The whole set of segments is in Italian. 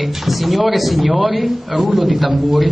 E signore e signori, rullo di tamburi.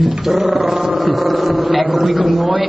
Ecco qui con noi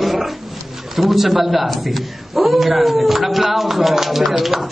Truce Baldassi. Un grande. Un applauso. Ecco.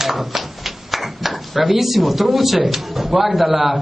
Bravissimo, Truce, guarda la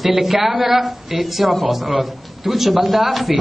telecamera e siamo a posto. Allora, Truce Baldassi,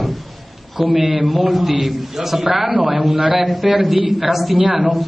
come molti sapranno, è un rapper di Rastignano.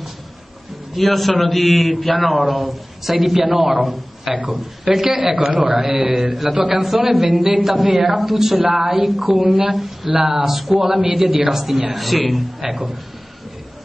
Io sono di Pianoro. Sei di Pianoro, ecco. Perché, ecco, allora, eh, la tua canzone Vendetta Vera tu ce l'hai con la scuola media di Rastignano. Sì. Ecco.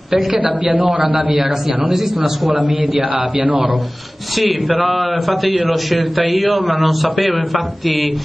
Perché da Pianoro andavi a Rastignano? Non esiste una scuola media a Pianoro? Sì, però infatti io l'ho scelta io, ma non sapevo infatti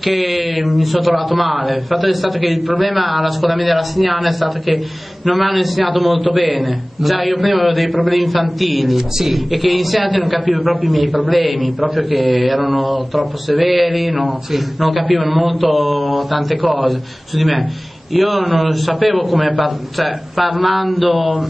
che mi sono trovato male. Il fatto è stato che il problema alla scuola media rastignana è stato che non mi hanno insegnato molto bene. Già io prima avevo dei problemi infantili Sì. e che gli insegnanti non capivano proprio i miei problemi, proprio che erano troppo severi, no- Sì. non capivano molto tante cose su di me. Io non sapevo come, par- cioè parlando,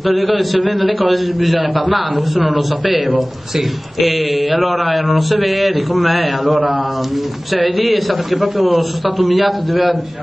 per le cose, servendo le cose bisogna parlando, questo non lo sapevo Sì. e allora erano severi con me, allora cioè, lì è stato che proprio sono stato umiliato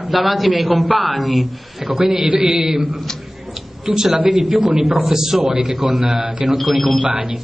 davanti ai miei compagni. Ecco, quindi i- i- tu ce l'avevi più con i professori che con, che non con i compagni.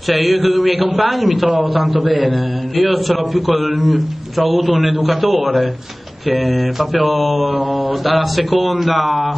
Cioè io con i miei compagni mi trovo tanto bene, io ce l'ho più col, cioè, ho avuto un educatore che proprio dalla seconda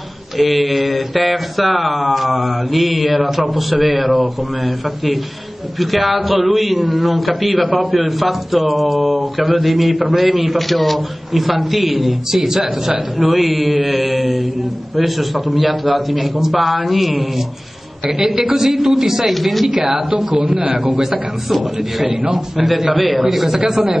e terza lì era troppo severo con me, infatti più che altro lui non capiva proprio il fatto che avevo dei miei problemi proprio infantili. Sì, certo, certo. Lui eh, poi sono stato umiliato davanti ai miei compagni. E, e così tu ti sei vendicato con, eh, con questa canzone, direi, no? Vendetta vera, Quindi sì. questa canzone è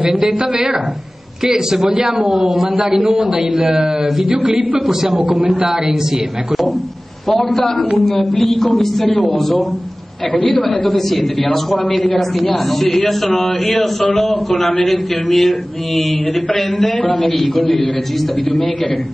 Vendetta Vera, che se vogliamo mandare in onda il eh, videoclip possiamo commentare insieme. Ecco, porta un plico misterioso. Ecco, lì dove, dove siete? Lì alla scuola media di Rastignano? Sì, io sono io solo con Americo che mi, mi riprende, Con Americo, il regista videomaker.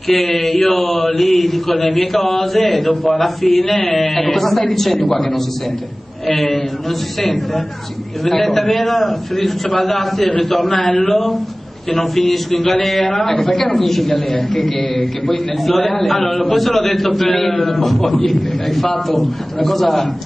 Che io lì dico le mie cose e dopo alla fine Ecco, cosa stai dicendo qua che non si sente? eh, non si sente. Sì. Vendetta Ecco. vera, Felice Baldassi, il ritornello, che non finisco in galera. Ecco, perché non finisci in galera? Che, che, che poi nel finale... allora, questo l'ho detto per- poi hai fatto una cosa...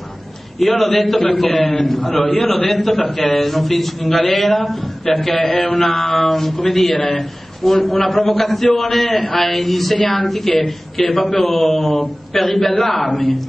Io l'ho detto perché allora, io l'ho detto perché non finisco in galera, perché è una come dire un- una provocazione agli insegnanti che, che è proprio per ribellarmi.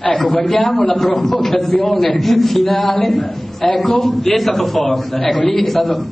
Ecco, guardiamo la provocazione finale. Ecco, Lì è stato forte. ecco lì è stato...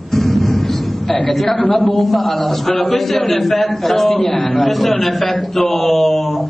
Ecco, ha tirato una bomba alla scuola Allora, questo è un effetto Rastignano. questo ecco. è un effetto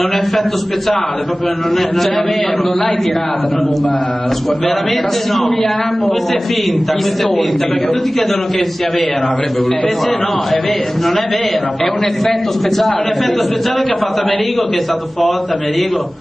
è un effetto speciale, proprio non è, non Cioè, è vero. non l'hai tirata una bomba alla scuola Veramente no, questa è finta, questa è finta, perché tutti credono che sia vera. Avrebbe voluto Invece farlo. no, è ve- non è vera. È un effetto È speciale. un effetto speciale che ha fatto Amerigo, che è stato forte, Amerigo,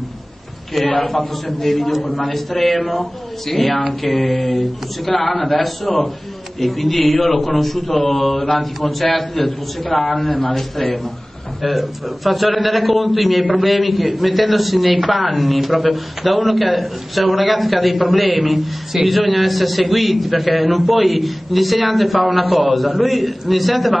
che ha fatto sempre dei video col male estremo Sì. e anche Truce Clan adesso e quindi io l'ho conosciuto durante i concerti del Truce Clan e male estremo. Eh, faccio rendere conto i miei problemi che, mettendosi nei panni proprio da uno che ha- c'è un ragazzo che ha dei problemi Sì. bisogna essere seguiti perché non puoi l'insegnante fa una cosa lui l'insegnante va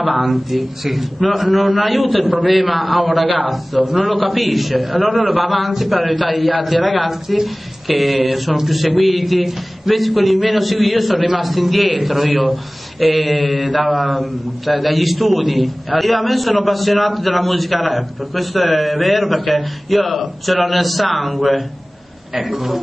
avanti Sì. No- non aiuta il problema a un ragazzo, non lo capisce, allora lo va avanti per aiutare gli altri ragazzi che sono più seguiti, invece quelli meno seguiti io sono rimasto indietro io eh, da- cioè, dagli studi. Io a me sono appassionato della musica rap, questo è vero perché io ce l'ho nel sangue. Ecco.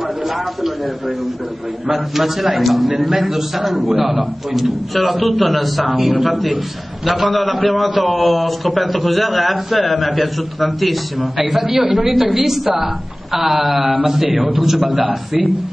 Ma, ma ce l'hai nel mezzo sangue? No, no. O in tutto? Ce l'ho tutto nel sangue, infatti da quando la prima volta ho scoperto cos'è il rap eh, mi è piaciuto tantissimo. Eh, infatti io in un'intervista a Matteo Truce Baldazzi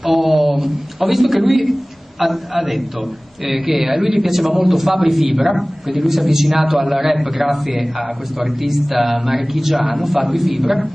ho, ho visto che lui ha, ha detto eh, che a lui gli piaceva molto Fabri Fibra, quindi lui si è avvicinato al rap grazie a questo artista marchigiano, Fabri Fibra,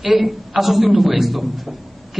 e ha sostenuto questo,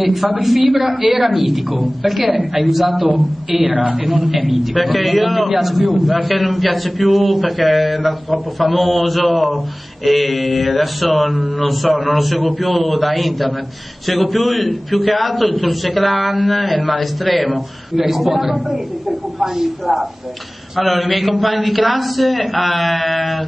che Fabri Fibra era mitico. Perché hai usato era e non è mitico? Perché non, io non ti piace più? Perché non mi piace più, perché è andato troppo famoso e adesso non so, non lo seguo più da internet. Seguo più, più che altro il Tulce Clan e il male estremo. Devi rispondere. Come hanno preso i tuoi compagni di classe? Allora, i miei compagni di classe, eh,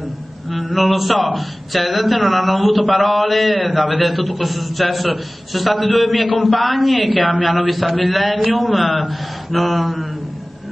non lo so, cioè, la gente non hanno avuto parole da vedere tutto questo successo. Sono stati due miei compagni che mi hanno visto al Millennium, eh, non,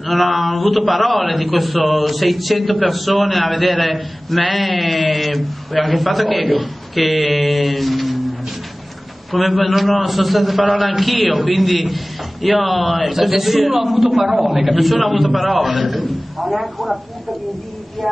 non hanno avuto parole di questo 600 persone a vedere me e anche il fatto che, che come non ho, sono state parole anch'io, quindi io... Cioè, nessuno ha avuto parole, capito? Nessuno ha avuto parole. Ma neanche una punta di invidia?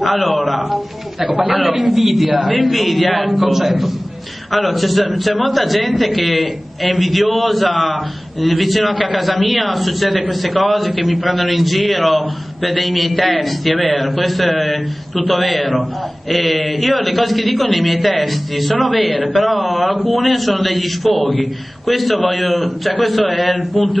Allora, Ecco, parliamo Allora, dell'invidia. l'invidia, è un ecco. concetto. Allora, c'è, c'è molta gente che è invidiosa, eh, vicino anche a casa mia succede queste cose che mi prendono in giro per dei miei testi, è vero, questo è tutto vero. E io le cose che dico nei miei testi sono vere, però alcune sono degli sfoghi. Questo, voglio, cioè, questo è il punto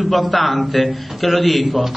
importante che lo dico.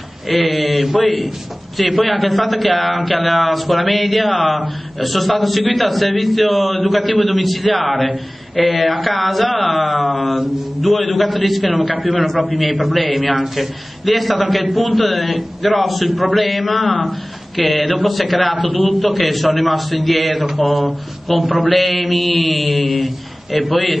E poi, sì, poi anche il fatto che anche alla scuola media eh, sono stato seguito al servizio educativo domiciliare e a casa eh, due educatrici che non capivano proprio i miei problemi anche. Lì è stato anche il punto eh, grosso, il problema che dopo si è creato tutto, che sono rimasto indietro con, con problemi e poi il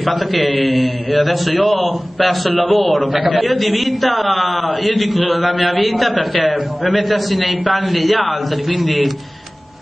fatto che adesso io ho perso il lavoro perché io di vita io dico la mia vita perché per mettersi nei panni degli altri quindi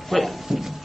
que-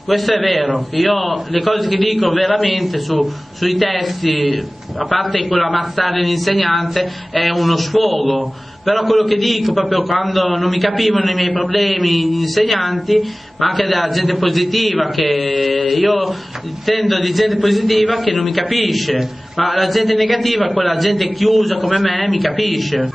questo è vero. Io le cose che dico veramente su- sui testi a parte quello ammazzare l'insegnante è uno sfogo però quello che dico proprio quando non mi capivano i miei problemi gli insegnanti ma anche della gente positiva che io intendo di gente positiva che non mi capisce ma la gente negativa quella gente chiusa come me mi capisce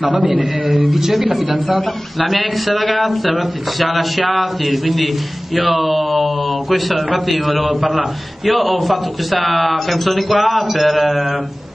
No, va bene, eh, dicevi la fidanzata? la mia ex ragazza infatti ci siamo lasciati quindi io questo infatti volevo parlare io ho fatto questa canzone qua per eh,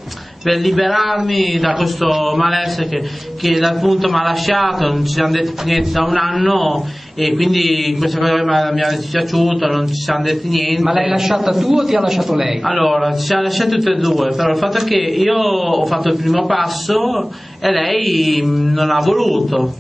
per liberarmi da questo malessere che, che dal punto mi ha lasciato, non ci siamo detti niente da un anno e quindi questa cosa mi ha- dispiaciuta, non ci siamo detti niente. Ma l'hai lasciata tu o ti ha lasciato lei? Allora, ci siamo lasciati tutti e due, però il fatto è che io ho fatto il primo passo e lei mh, non ha voluto.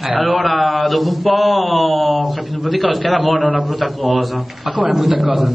Eh. Allora, dopo un po' ho capito un po' di cose, che l'amore è una brutta cosa. Ma come è una brutta cosa?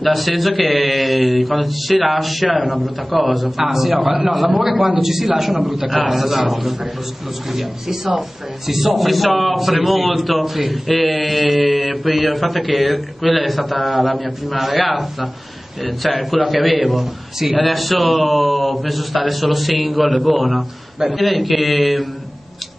Dal senso che quando ci si lascia è una brutta cosa. Ah, sì, no, no, l'amore quando ci si lascia è una brutta cosa. Ah, sì, esatto. lo, lo scriviamo. Si soffre. Si soffre si molto, soffre sì, molto sì. e poi il fatto è che quella è stata la mia prima ragazza eh, cioè quella che avevo Sì. Adesso penso stare solo single e buona Bene. direi che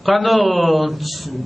quando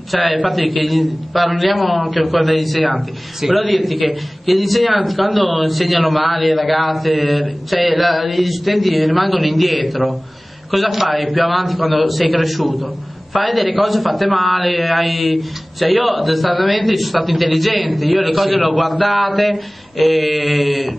cioè infatti parliamo anche con degli insegnanti Sì. volevo dirti che, che gli insegnanti quando insegnano male le ragazze cioè la- gli studenti rimangono indietro cosa fai più avanti quando sei cresciuto fai delle cose fatte male hai- cioè io decisamente sono stato intelligente io le cose Sì. le ho guardate e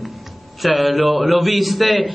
cioè, le ho viste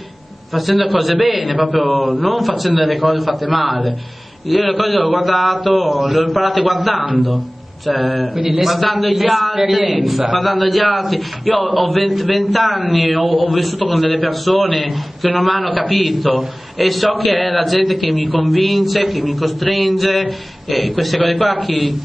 facendo cose bene proprio non facendo delle cose fatte male io le cose le ho guardato le ho imparate guardando cioè, guardando gli altri guardando gli altri. Io ho 20, anni ho, ho vissuto con delle persone che non mi hanno capito e so che è la gente che mi convince che mi costringe e queste cose qua che,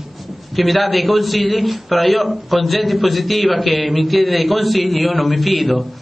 che mi dà dei consigli però io con gente positiva che mi chiede dei consigli io non mi fido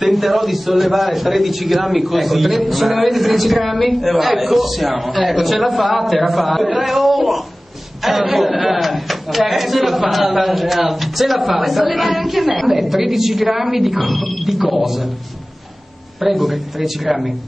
Tenterò di sollevare 13 grammi così. Ecco, tre, sollevate 13 grammi? Eh, vai, ecco, ci siamo. ecco, ce l'ha fatta, era fatta. Tre oro! Ecco, eh, ecco, ce l'ha fatta. Ce l'ha fatta. Puoi sollevare anche me. Beh, 13 grammi di, di cosa? Prego, 13 grammi.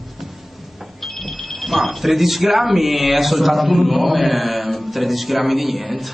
Ma 13 grammi è soltanto un nome, 13 grammi di niente.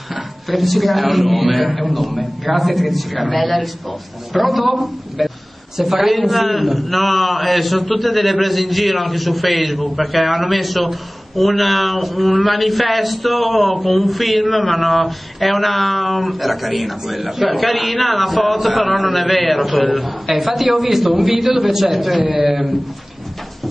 13 grammi È un nome. È un nome. Grazie, 13 grammi. Bella risposta. Pronto? Beh, Se farai un film. No, eh, sono tutte delle prese in giro anche su Facebook perché hanno messo una- un manifesto con un film, ma no, è una Era carina quella. cioè, carina la foto, però non è vero quello. Eh, infatti io ho visto un video dove c'è eh,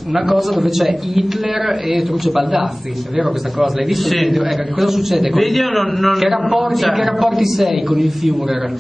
una cosa dove c'è Hitler e Truce Baldazzi, è vero questa cosa? L'hai visto? Sì. il video? Ecco, che cosa succede? Con... Video non- non- che, rapporti, cioè- che rapporti sei con il Führer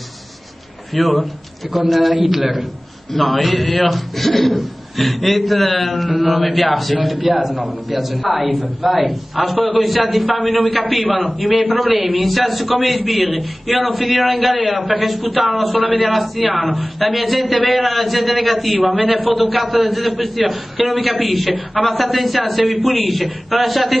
Fiore? e con eh, Hitler? No, io... io... Hitler non mi piace. Non ti piace? No, non piace. Vai, vai. A scuola con gli insegnanti infami non mi capivano i miei problemi, insegnanti come i sbirri. Io non finirò in galera perché sputavano sulla media Lastiniano. La mia gente vera è la gente negativa, me ne foto un cazzo della gente positiva che non mi capisce. Ammazzate l'insegnante se vi punisce, non lasciate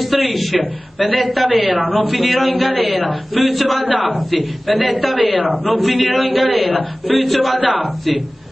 strisce. Vendetta vera, non finirò in galera. Frizio Baldazzi, vendetta vera, non finirò in galera. Frizio Baldazzi.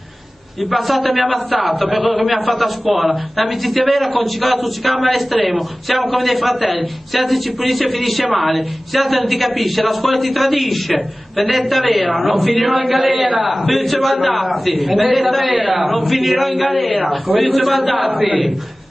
Il passato mi ha ammazzato per quello che mi ha fatto a scuola. L'amicizia vera con Cicala tu Cicama all'estremo. Siamo come dei fratelli. Se altri ci punisce finisce male. Se altri non ti capisce, la scuola ti tradisce. Vendetta vera, non finirò in galera. Felice Baldazzi. Vendetta vera, non finirò in galera. Felice Baldazzi.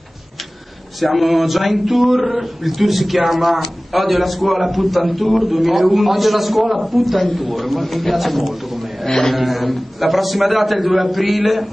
Siamo già in tour, il tour si chiama Odio la scuola Puttan Tour 2011. Oggi la scuola putta in tour, mi piace molto come Eh, la prossima data è il 2 aprile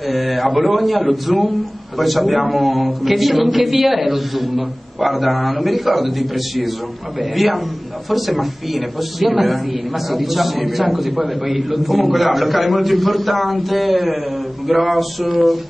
eh, a Bologna, allo Zoom. Poi ci abbiamo. come Che via- in che via è lo Zoom? Guarda, non mi ricordo di preciso. Vabbè. Via, forse Maffine, Via possibile. Mazzini, ma sì, diciamo, diciamo così, poi, poi lo Zoom. Comunque là, un locale molto importante, grosso.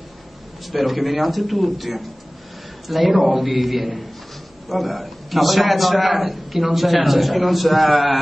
Spero che veniate tutti. L'Airoldi viene. Vabbè, No, c'è, c'è. Chi non c'è, C'è. Chi non c'è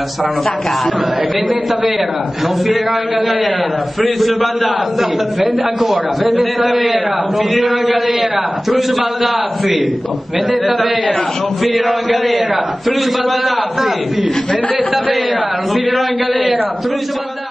saranno calmo. sì. Vendetta vera, non finirò in galera. Frizio Baldazzi. Vende- ancora, vendetta vera, non finirò in galera. Truce Baldazzi. Vendetta vera, non finirò in galera. Truce Baldazzi. Vendetta vera, non finirò in galera. Truce Baldazzi.